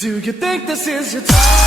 Do you think this is your time?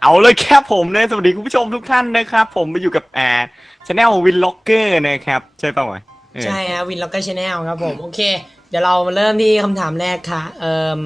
เอาเลยครับผมนะสวัสดีคุณผู้ชมทุกท่านนะครับ ผมมาอยู่กับแอร์ชแนลวินล็อกเกอร์นะครับ ใช่ป่าวะเออใช่ฮะวินล็อกเกอร์ชาแนลครับผม โอเค เดี๋ยวเรามาเริ่มที่คำถามแรกค่ะ เอ่ม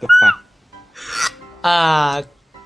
ตัวฝากเอ่อ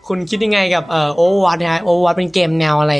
คุณคิดยังไงกับเอ่อโอวัตฮะโอวัตเป็นเกมแนวอะไร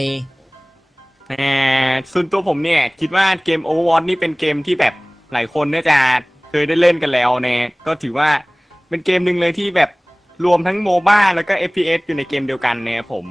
แอร์ส่วนตัวผมเนี่ย คิดว่าเกม Overwatch นี่เป็นเกมที่แบบหลายคนน่าจะเคยได้เล่นกันแล้วเนี่ยก็ถือว่าเป็นเกมหนึ่งเลยที่แบบรวมทั้งโมบ้าแล้วก็ FPS อยู่ในเกมเดียวกันเนี่ยผม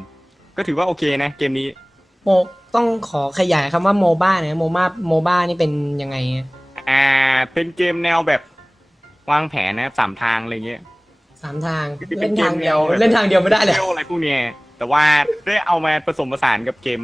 ก็ถือว่าโอเคนะเกมนี้โมต้องขอขยายคำว่าโมบ้านะโมบ้าโมบ้านี่เป็นยังไงอะอ่าเป็นเกมแนวแบบวางแผนนะสามทางอะไรเงี้ย สามทางคือเป็เล่นนเกมทางเดียวแนวแบบ เล่นทางเดียวไม่ได้เลย เที่ยวอะไรพวกเนี้ยแต่ว่าได้เอามาผสมผสานกับเกม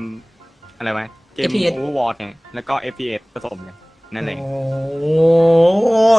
อะไรวะเกม FPS Overwatch เนี่ยแล้วก็ FPS ผสมกันนั่นเอง โอ้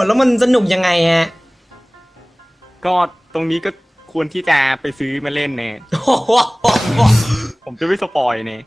แล้วมันสนุกยังไงฮะก็ตรงนี้ก็ควรที่จะไปซื้อมาเล่นเนี่ยโอ้โหผมจะไม่สปอยเนี่ย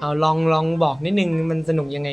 เอาลองลองบอกนิดนึงมันสนุกยังไง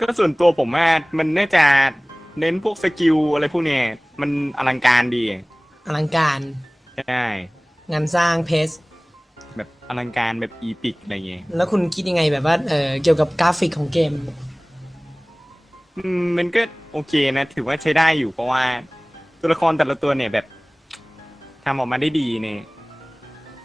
ก็ส่วนตัวผมว่ามันน่าจะเน้นพวกสกิลอะไรพวกเนี้ยมันอลังการดีอลังการ ใช่ งานสร้างเพสแบบ อลังการแบบอีพิกอะไรเงี้ยแล้วคุณคิดยังไงแบบว่าเออเกี่ยวกับกราฟิกของเกม อืมมันก็โอเคนะ ถือว่าใช้ได้อยู่เพราะว่า ตัวละครแต่ละตัวเนี่ยแบบทำออกมาได้ดีเนี่ย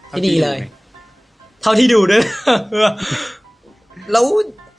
ได้ดีเลย เท่าที่ดูด้วย แล้ว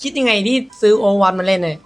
คิดยังไงที่ซื้อโอวันมาเล่นเนี่ย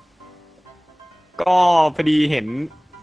ก็พอดีเห็น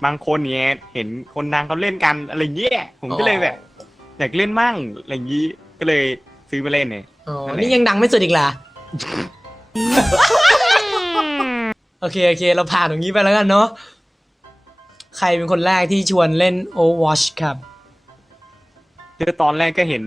บางคนเนี่ยเห็นคนดังเขาเล่นกันอะไรเงี้ยผมก็เลยแบบอยากเล่นมั่งอะไรอย่างนี้ก็เลย ซื้อมาเล่นเนี่ย อ๋อนั่นแหละนี่ยังดังไม่สุดอีกเหรอ โอเค โอเค เราผ่านตรงนี้ไปแล้วกันเนาะ ใครเป็นคนแรกที่ชวนเล่น Overwatch ครับ คือตอนแรกก็เห็น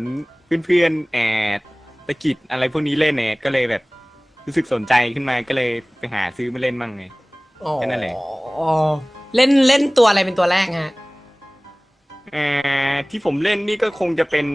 เพื่อนๆแอดตะกิดอะไรพวกนี้เล่นเนี่ยก็เลยแบบ รู้สึกสนใจขึ้นมาก็เลยไปหาซื้อมาเล่นมั่งไง อ๋อแค่นั้นแหละเล่นเล่นตัวอะไรเป็นตัวแรกฮะแอดที่ผมเล่นนี่ก็คงจะเป็น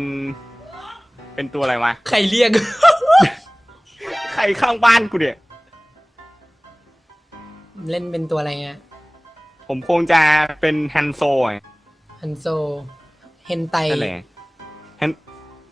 เป็นตัวอะไรวะ ใครเรียก ใครข้างบ้านกูเนี่ย เล่นเป็นตัวอะไรฮะผมคงจะเป็นฮันโซอะฮันโซ เฮนไต นั่นแหละฮัน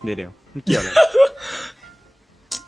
เดี๋ยวเดี๋ยวมันเกี่ยวเลย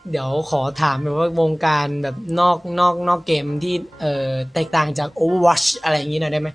เดี๋ยวขอถามแบบว่าวงการแบบนอกนอกนอกเกมที่เอ่อแตกต่างจาก Overwatch อะไรอย่างนี้หน่อยได้ไหม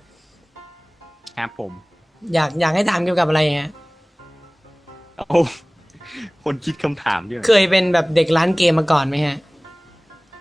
ครับผม อยากอยากให้ถามเกี่ยวกับอะไรฮะเอา คนคิดคำถามด้วยเคยเป็นแบบเด็กร้านเกมมาก่อนไหมฮะ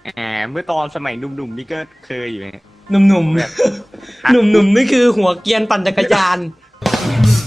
แหมเมื่อตอนสมัยหนุ่มๆนี่ก็เคยอยู่นะ หนุ่มแบบ ๆ หนุ่มๆนี่คือหัวเกรียนปั่นจักรยาน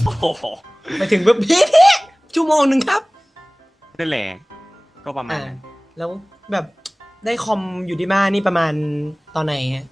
โอ้โหไปถึงแบบพี่พี่ชั่วโมงหนึ่งครับนั่นแหละ ก็ประมาณอ่านั้นแล้วแบบได้คอมอยู่ที่บ้านนี่ประมาณตอนไหนฮะ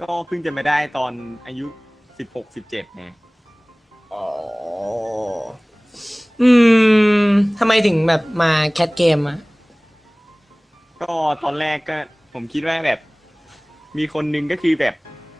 ก็เพิ่งจะมาได้ตอนอายุสิบหกสิบเจ็ดเนี่ยอ๋อ อืมทำไมถึงแบบมาแคทเกมอะก็ตอนแรกก็ ผมคิดว่าแบบ มีคนนึงก็คือแบบ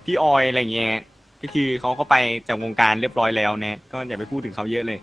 พี่ออยอะไรเงี้ยก็คือเขาก็ไปจากวงการเรียบร้อยแล้วเนี่ยก็อย่าไปพูดถึงเขาเยอะเลย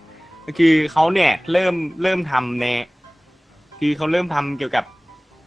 ก็คือเขาเนี่ย เริ่มเริ่มทำเนี่ยคือเขาเริ่มทำเกี่ยวกับ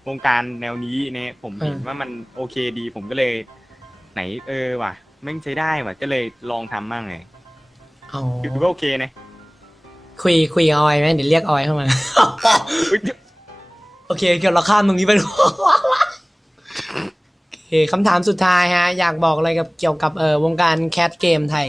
วงการแนวนี้เนี่ยผมเห็นว่ามันโอเคดี ผมก็เลย ไหน เออว่ะแม่งใช้ได้ว่ะก็เลยลองทำมั่งไงอ๋อ คือว่าโอเคนะ คุยคุยกับออยไหมเดี๋ยวเรียกออยเข้ามาอุ๊ยโอเคเกี่ยวเราข้ามตรงนี้ไปโอเคคำถามสุดท้ายฮะ อยากบอกอะไรกับเกี่ยวกับเอ่อวงการแคทเกมไทย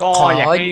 ก็ขออยากให้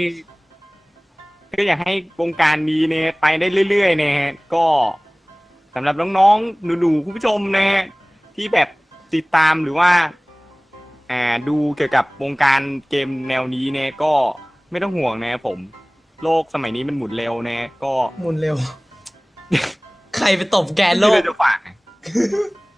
ก็อยากให้วงการนี้เนี่ยไปได้เรื่อยๆนะฮะก็สำหรับน้องๆหนูๆคุณผู้ชมนะฮะที่แบบติดตามหรือว่า อ่าดูเกี่ยวกับวงการเกมแนวนี้เนี่ยก็ไม่ต้องห่วงนะครับผม โลกสมัยนี้มันหมุนเร็วนะก็หมุนเร็ว ใครไปตบแกนโลที่กเราจะฝาก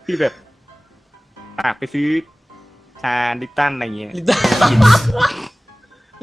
ที่แบบฝากไปซื้อชาดิตันอะไรเงี้ย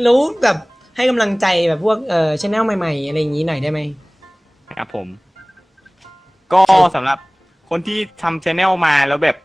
แล้วแบบให้กำลังใจแบบพวกเอ่อชแนลใหม่ๆ อะไรอย่างนี้หน่อยได้ไหมครับผม ก็สำหรับคนที่ทำชแนลมาแล้วแบบ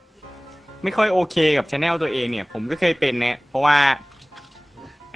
ไม่ค่อยโอเคกับชแนลตัวเองเนี่ย ผมก็เคยเป็นเนี่ยเพราะว่า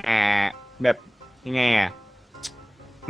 อ่าแบบยังไงอะ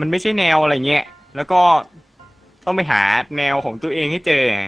มันไม่ใช่แนวอะไรเงี้ย แล้วก็ต้องไปหาแนวของตัวเองให้เจอไง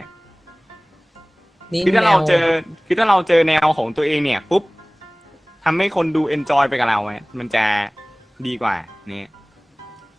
นี่คือถ้าเราแนวเจอ คือถ้าเราเจอแนวของตัวเองเนี่ยปุ๊บทำให้คนดูเอนจอยไปกับเราไงมันจะดีกว่าเนี่ย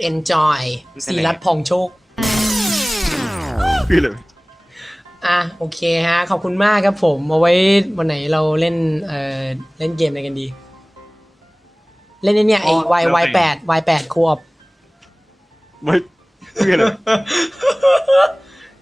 enjoy สีรัตน์พองโชค คือเลย อะโอเคฮะ ขอบคุณมากครับผมเอาไว้วันไหนเราเล่นเอ่อเล่นเกมอะไรกันดี เล่นไอ้เนี่ยไอ้ Y Y แปด Y แปดคบ ไม่คือเลย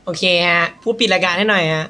โอเคฮะ พูดปิดรายการให้หน่อยฮะ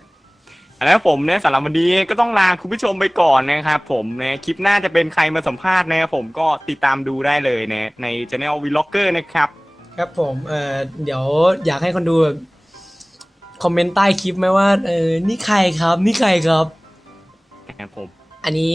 แล้วผมเนี่ยสำหรับวันนี้ก็ต้องลาคุณผู้ชมไปก่อนนะครับผมนะคลิปหน้าจะเป็นใครมาสัมภาษณ์นะครับผมก็ติดตามดูได้เลยนะใน channel Vlogger นะครับ ครับผมเอ่อเดี๋ยวอยากให้คนดูแบบคอมเมนต์ใต้คลิปไหมว่าเออนี่ใครครับนี่ใครครับ นะครับผม อันนี้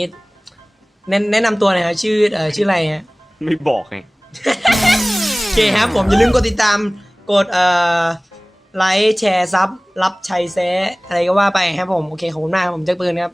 แนะแนะนำตัวหน่อยครับชื่อเอ่อชื่ออะไรฮะ ไม่บอกไงโอ เคครับผมอย่าลืมกดติดตามกดเอ่อไลค์แชร์ซับรับชัยแซะอะไรก็ว่าไปครับผม โอเค ขอบคุณมากครับผมแจ็คปืนครับ